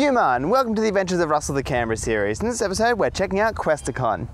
Yuma, and welcome to the Adventures of Russell the Canberra series. In this episode, we're checking out Questacon.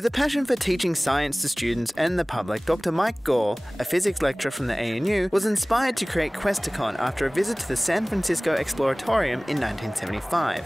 With a passion for teaching science to students and the public, Dr. Mike Gore, a physics lecturer from the ANU, was inspired to create Questacon after a visit to the San Francisco Exploratorium in 1975.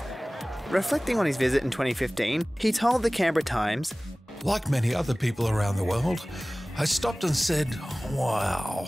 Reflecting on his visit in 2015, he told the Canberra Times, Like many other people around the world, I stopped and said, wow,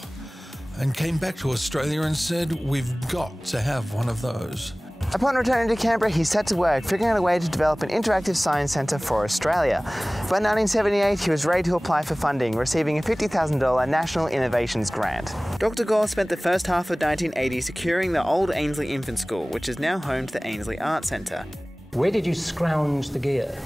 and came back to Australia and said, we've got to have one of those. Upon returning to Canberra, he set to work figuring out a way to develop an interactive science centre for Australia. By 1978, he was ready to apply for funding, receiving a $50,000 National Innovations Grant. Dr. Gore spent the first half of 1980 securing the old Ainslie Infant School, which is now home to the Ainslie Art Centre. Where did you scrounge the gear?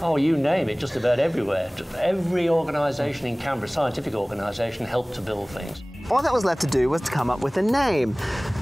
Oh, you name it, just about everywhere. Every organisation in Canberra, scientific organisation, helped to build things. All that was left to do was to come up with a name.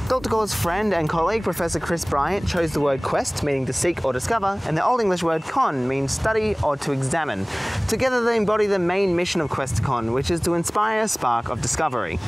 Dr. Gore's friend and colleague, Professor Chris Bryant, chose the word quest, meaning to seek or discover, and the Old English word con means study or to examine. Together they embody the main mission of Questacon, which is to inspire a spark of discovery.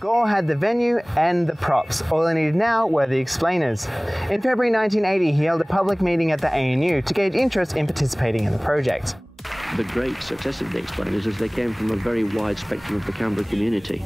Gore had the venue and the props. All they needed now were the explainers. In February 1980, he held a public meeting at the ANU to gauge interest in participating in the project. The great success of the explainers is they came from a very wide spectrum of the Canberra community.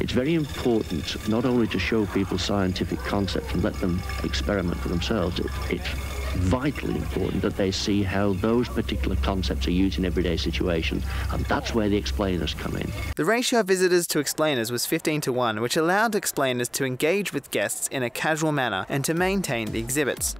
It's very important not only to show people scientific concepts and let them experiment for themselves, it, it's vitally important that they see how those particular concepts are used in everyday situations, and that's where the explainers come in. The ratio of visitors to explainers was 15 to 1, which allowed explainers to engage with guests in a casual manner and to maintain the exhibits.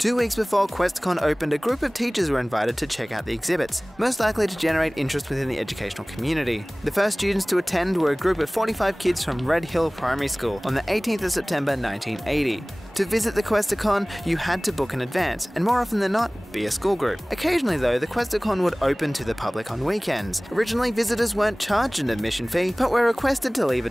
Two weeks before Questacon opened, a group of teachers were invited to check out the exhibits, most likely to generate interest within the educational community. The first students to attend were a group of 45 kids from Red Hill Primary School on the 18th of September 1980. To visit the Questacon, you had to book in advance, and more often than not, be a school group. Occasionally though, the Questacon would open to the public on weekends. Originally, visitors weren't charged an admission fee, but were requested to leave a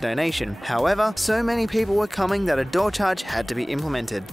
donation. However, so many people were coming that a door charge had to be implemented.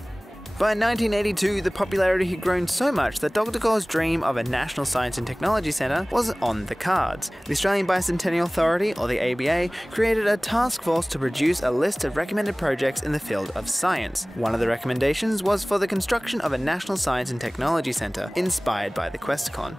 By 1982, the popularity had grown so much that Dr. Gore's dream of a National Science and Technology Centre was on the cards. The Australian Bicentennial Authority, or the ABA, created a task force to produce a list of recommended projects in the field of science. One of the recommendations was for the construction of a National Science and Technology Centre, inspired by the Questacon.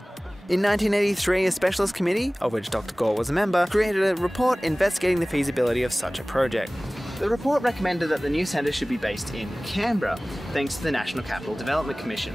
In 1983, a specialist committee, of which Dr. Gore was a member, created a report investigating the feasibility of such a project. The report recommended that the new centre should be based in Canberra, thanks to the National Capital Development Commission,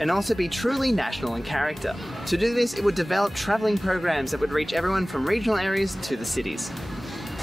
and also be truly national in character. To do this, it would develop travelling programs that would reach everyone from regional areas to the cities.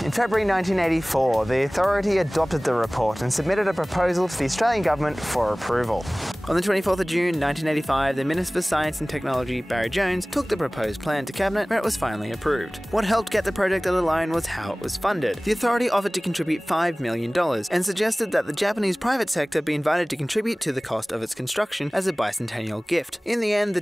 In February 1984, the authority adopted the report and submitted a proposal to the Australian Government for approval. On the 24th of June 1985, the Minister for Science and Technology, Barry Jones, took the proposed plan to Cabinet where it was finally approved. What helped get the project over the line was how it was funded. The authority offered to contribute $5 million and suggested that the Japanese private sector be invited to contribute to the cost of its construction as a bicentennial gift. In the end, the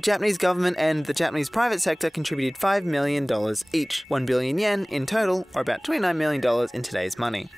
Japanese government and the Japanese private sector contributed $5 million each, 1 billion yen in total, or about $29 million in today's money.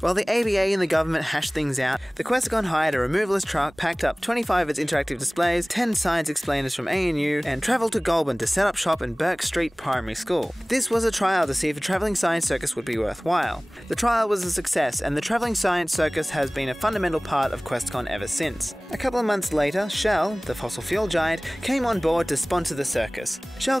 While the ABA and the government hashed things out, the Questacon hired a removalist truck, packed up 25 of its interactive displays, 10 science explainers from ANU, and travelled to Goulburn to set up shop in Bourke Street Primary School. This was a trial to see if a travelling science circus would be worthwhile. The trial was a success, and the travelling science circus has been a fundamental part of Questacon ever since. A couple of months later, Shell, the fossil fuel giant, came on board to sponsor the circus. Shell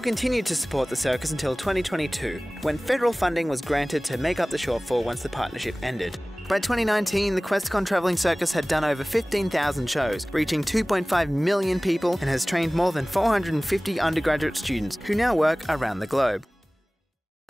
continued to support the circus until 2022, when federal funding was granted to make up the shortfall once the partnership ended. By 2019, the Questacon Travelling Circus had done over 15,000 shows, reaching 2.5 million people, and has trained more than 450 undergraduate students who now work around the globe.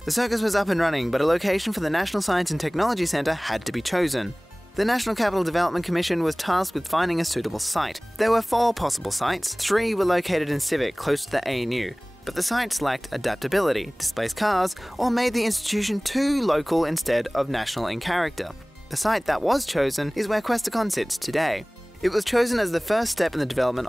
The circus was up and running, but a location for the National Science and Technology Centre had to be chosen. The National Capital Development Commission was tasked with finding a suitable site. There were four possible sites. Three were located in Civic, close to the ANU, but the sites lacked adaptability, displaced cars, or made the institution too local instead of national in character. The site that was chosen is where Questacon sits today. It was chosen as the first step in the development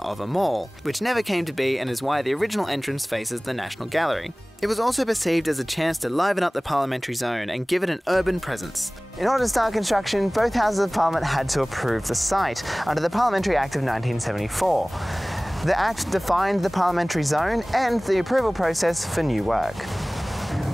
of a mall, which never came to be and is why the original entrance faces the National Gallery. It was also perceived as a chance to liven up the parliamentary zone and give it an urban presence. In order to start construction, both houses of parliament had to approve the site under the Parliamentary Act of 1974. The Act defined the parliamentary zone and the approval process for new work.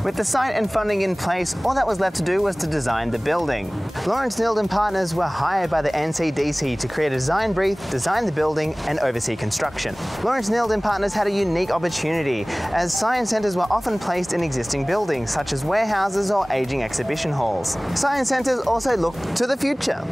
With the site and funding in place, all that was left to do was to design the building. Lawrence Nield and partners were hired by the NCDC to create a design brief, design the building, and oversee construction. Lawrence Nield and partners had a unique opportunity, as science centres were often placed in existing buildings, such as warehouses or aging exhibition halls. Science centres also looked to the future.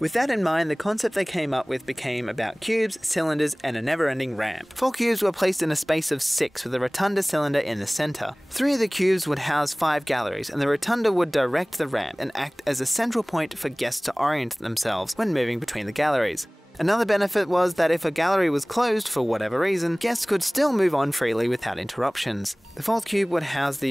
With that in mind, the concept they came up with became about cubes, cylinders, and a never-ending ramp. Four cubes were placed in a space of six with a rotunda cylinder in the center. Three of the cubes would house five galleries, and the rotunda would direct the ramp and act as a central point for guests to orient themselves when moving between the galleries. Another benefit was that if a gallery was closed for whatever reason, guests could still move on freely without interruptions. The fourth cube would house the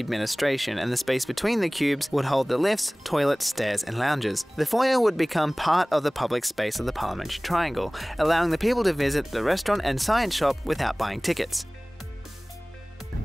administration, and the space between the cubes would hold the lifts, toilets, stairs, and lounges. The foyer would become part of the public space of the Parliamentary Triangle, allowing the people to visit the restaurant and science shop without buying tickets.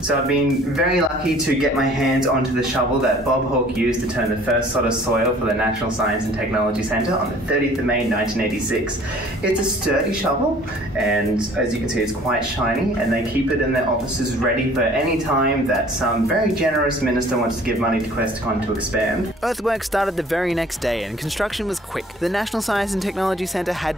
So I've been very lucky to get my hands onto the shovel that Bob Hawke used to turn the first sod of soil for the National Science and Technology Centre on the 30th of May 1986. It's a sturdy shovel and as you can see it's quite shiny and they keep it in their offices ready for any time that some very generous minister wants to give money to Questacon to expand. Earthwork started the very next day and construction was quick. The National Science and Technology Centre had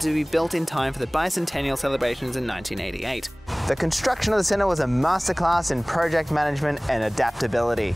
to be built in time for the bicentennial celebrations in 1988. The construction of the centre was a masterclass in project management and adaptability.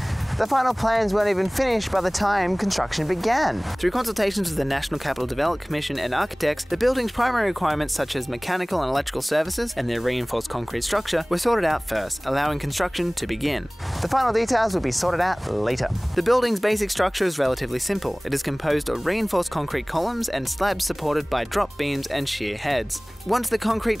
The final plans weren't even finished by the time construction began. Through consultations with the National Capital Development Commission and architects, the building's primary requirements such as mechanical and electrical services and their reinforced concrete structure were sorted out first, allowing construction to begin. The final details will be sorted out later. The building's basic structure is relatively simple. It is composed of reinforced concrete columns and slabs supported by drop beams and shear heads. Once the concrete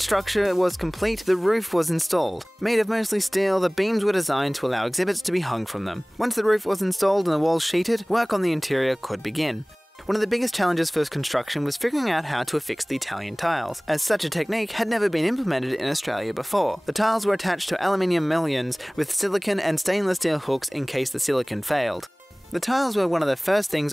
structure was complete, the roof was installed. Made of mostly steel, the beams were designed to allow exhibits to be hung from them. Once the roof was installed and the walls sheeted, work on the interior could begin. One of the biggest challenges for construction was figuring out how to affix the Italian tiles, as such a technique had never been implemented in Australia before. The tiles were attached to aluminium mullions with silicon and stainless steel hooks in case the silicon failed. The tiles were one of the first things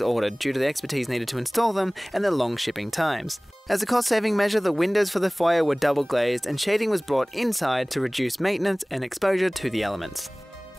ordered due to the expertise needed to install them and the long shipping times. As a cost saving measure, the windows for the foyer were double glazed and shading was brought inside to reduce maintenance and exposure to the elements.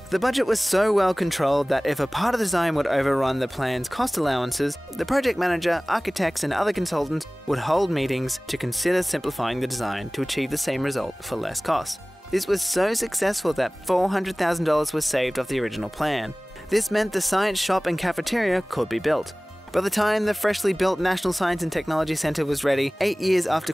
The budget was so well controlled that if a part of the design would overrun the plan's cost allowances, the project manager, architects, and other consultants would hold meetings to consider simplifying the design to achieve the same result for less cost. This was so successful that $400,000 was saved off the original plan. This meant the science shop and cafeteria could be built. By the time the freshly built National Science and Technology Centre was ready, eight years after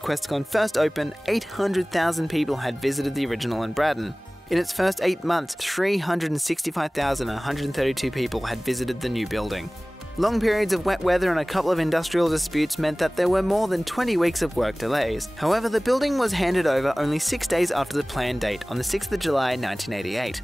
Questacon first opened, 800,000 people had visited the original in Braddon. In its first eight months, 365,132 people had visited the new building. Long periods of wet weather and a couple of industrial disputes meant that there were more than 20 weeks of work delays. However, the building was handed over only six days after the planned date on the 6th of July 1988.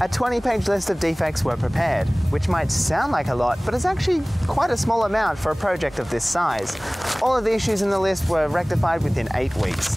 A 20 page list of defects were prepared, which might sound like a lot, but is actually quite a small amount for a project of this size. All of the issues in the list were rectified within eight weeks.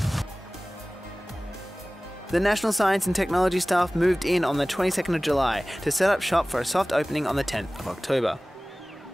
The National Science and Technology staff moved in on the 22nd of July to set up shop for a soft opening on the 10th of October.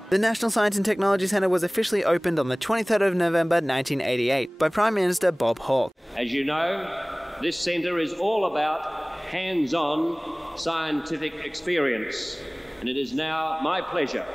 The National Science and Technology Centre was officially opened on the 23rd of November 1988 by Prime Minister Bob Hawke. As you know, this centre is all about hands on scientific experience, and it is now my pleasure,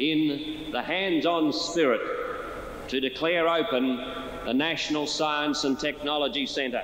in the hands on spirit, to declare open the National Science and Technology Centre.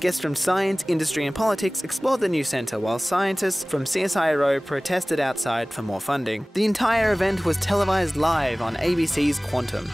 Guests from science, industry, and politics explored the new centre, while scientists from CSIRO protested outside for more funding. The entire event was televised live on ABC's Quantum.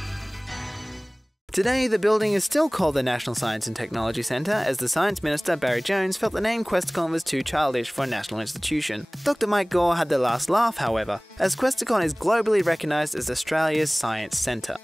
Today, the building is still called the National Science and Technology Centre, as the Science Minister Barry Jones felt the name Questacon was too childish for a national institution. Dr. Mike Gore had the last laugh, however, as Questacon is globally recognised as Australia's science centre.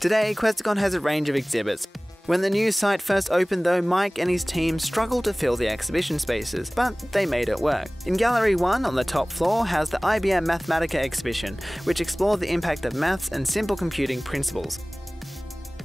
Today, Questacon has a range of exhibits, When the new site first opened though, Mike and his team struggled to fill the exhibition spaces, but they made it work. In Gallery 1 on the top floor housed the IBM Mathematica exhibition, which explored the impact of maths and simple computing principles.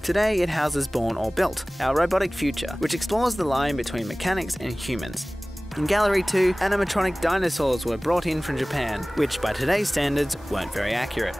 Today it houses Born or Built, our robotic future, which explores the line between mechanics and humans. In Gallery 2, animatronic dinosaurs were brought in from Japan, which by today's standards weren't very accurate.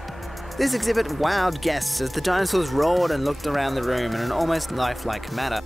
This exhibit wowed guests as the dinosaurs roared and looked around the room in an almost lifelike manner.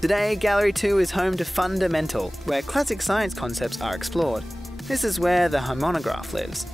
Today, Gallery 2 is home to Fundamental, where classic science concepts are explored. This is where the harmonograph lives.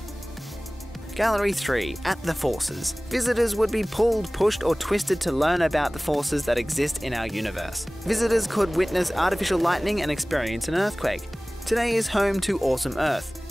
Gallery 3 At the Forces. Visitors would be pulled, pushed, or twisted to learn about the forces that exist in our universe. Visitors could witness artificial lightning and experience an earthquake. Today is home to Awesome Earth.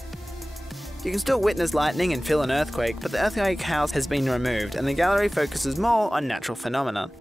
You can still witness lightning and feel an earthquake, but the earthquake house has been removed and the gallery focuses more on natural phenomena.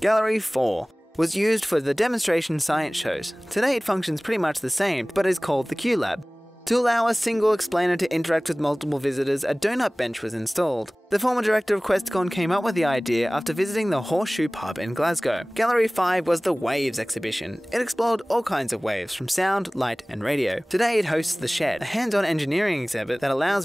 Gallery 4 was used for the demonstration science shows. Today it functions pretty much the same, but is called the Q Lab. To allow a single explainer to interact with multiple visitors, a donut bench was installed. The former director of Questacon came up with the idea after visiting the Horseshoe Pub in Glasgow. Gallery 5 was the Waves exhibition. It explored all kinds of waves, from sound, light, and radio. Today it hosts The Shed, a hands-on engineering exhibit that allows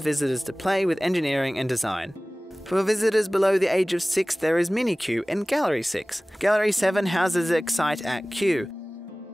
visitors to play with engineering and design. For visitors below the age of 6, there is Mini-Q in Gallery 6. Gallery 7 houses Excite at Q,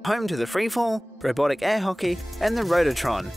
home to the freefall, robotic air hockey, and the Rotatron.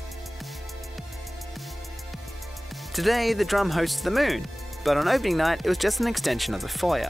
Today, the drum hosts the moon, but on opening night, it was just an extension of the foyer.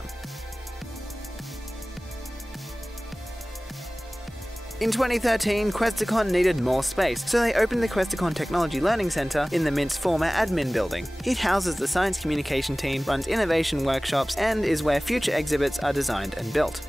In 2013, Questacon needed more space, so they opened the Questacon Technology Learning Centre in the Mint's former admin building. It houses the science communication team, runs innovation workshops, and is where future exhibits are designed and built.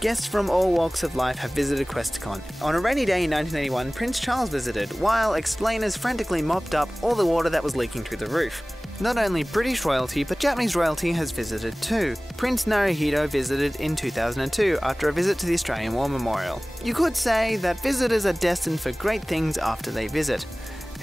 Guests from all walks of life have visited Questacon. On a rainy day in 1981, Prince Charles visited, while explainers frantically mopped up all the water that was leaking through the roof. Not only British royalty, but Japanese royalty has visited too. Prince Naruhito visited in 2002 after a visit to the Australian War Memorial. You could say that visitors are destined for great things after they visit.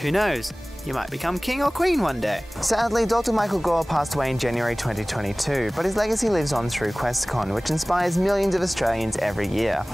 Who knows? You might become king or queen one day. Sadly, Dr. Michael Gore passed away in January 2022, but his legacy lives on through Questacon, which inspires millions of Australians every year.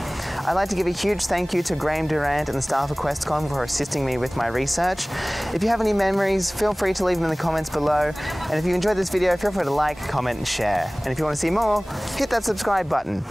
I'd like to give a huge thank you to Graham Durant and the staff of Questacon for assisting me with my research. If you have any memories, feel free to leave them in the comments below. And if you enjoyed this video, feel free to like, comment, and share. And if you want to see more, hit that subscribe button.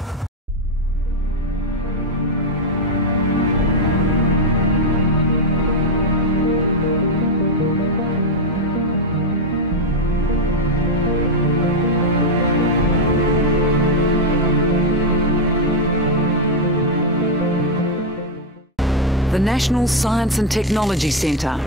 National Science and Technology Centre,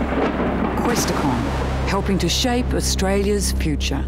Questacon, helping to shape Australia's future.